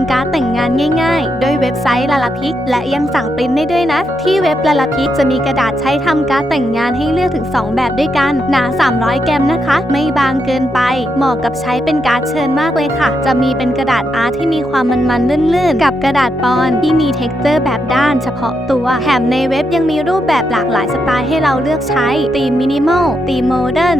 ำการ์ดแต่งงานง่ายๆ ด้วยเว็บไซต์ลาลาพิก และยังสั่งปริ้นได้ด้วยนะ ที่เว็บลาลาพิกจะมีกระดาษใช้ทำการ์ดแต่งงานให้เลือกถึง 2 แบบด้วยกัน หนา 300 แกรมนะคะ ไม่บางเกินไป เหมาะกับใช้เป็นการ์ดเชิญมากเลยค่ะ จะมีเป็นกระดาษอาร์ตที่มีความมันๆลื่นๆ กับกระดาษปอนที่มีเท็กเจอร์แบบด้านเฉพาะตัว แถมในเว็บยังมีรูปแบบหลากหลายสไตล์ให้เราเลือกใช้ธีมมินิมอลธีมโมเดิร์น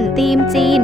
ธีมจีน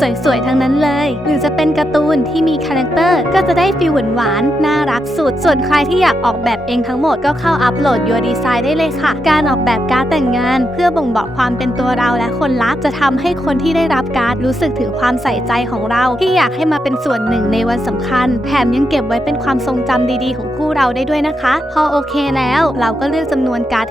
สวยๆ ทั้งนั้นเลย หรือจะเป็นการ์ตูนที่มีคาแรคเตอร์ก็จะได้ฟีลหวานๆน่ารักสุด ส่วนใครที่อยากออกแบบเองทั้งหมดก็เข้าอัปโหลด Your Design ได้เลยค่ะ การออกแบบการ์ดแต่งงาน เพื่อบ่งบอกความเป็นตัวเราและคนรักจะทำให้คนที่ได้รับการ์ดรู้สึกถึงความใส่ใจของเรา ที่อยากให้มาเป็นส่วนหนึ่งในวันสำคัญ แถมยังเก็บไว้เป็นความทรงจำดีๆ ของคู่เราได้ด้วยนะคะ พอโอเคแล้ว เราก็เลือกจำนวนการ์ด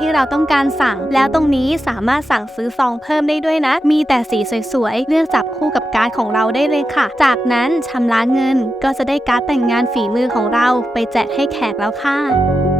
ที่เราต้องการสั่ง แล้วตรงนี้สามารถสั่งซื้อซองเพิ่มได้ด้วยนะ มีแต่สีสวยๆเลือกจับคู่กับการ์ดของเราได้เลยค่ะ จากนั้นชำระเงินก็จะได้การ์ดแต่งงานฝีมือของเราไปแจกให้แขกแล้วค่ะ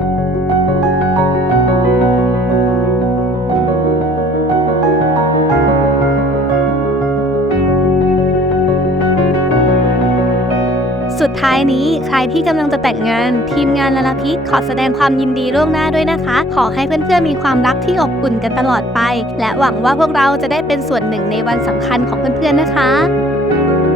สุดท้ายนี้ใครที่กำลังจะแต่งงาน ทีมงานลาลาพิกขอแสดงความยินดีล่วงหน้าด้วยนะคะ ขอให้เพื่อนๆมีความรักที่อบอุ่นกันตลอดไป และหวังว่าพวกเราจะได้เป็นส่วนหนึ่งในวันสำคัญของเพื่อนๆนะคะ